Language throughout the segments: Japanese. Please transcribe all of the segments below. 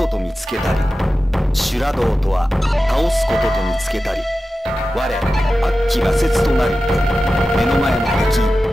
ことと見つけたり修羅道とは倒すことと見つけたり我悪鬼羅刹となり目の前の敵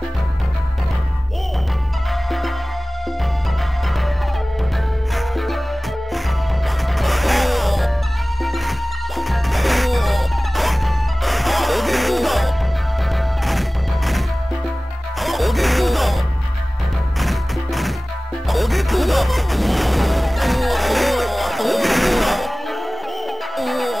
Oh.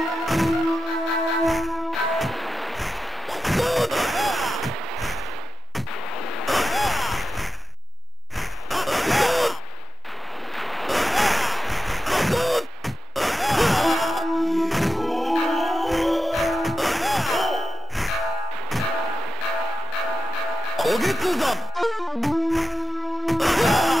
つ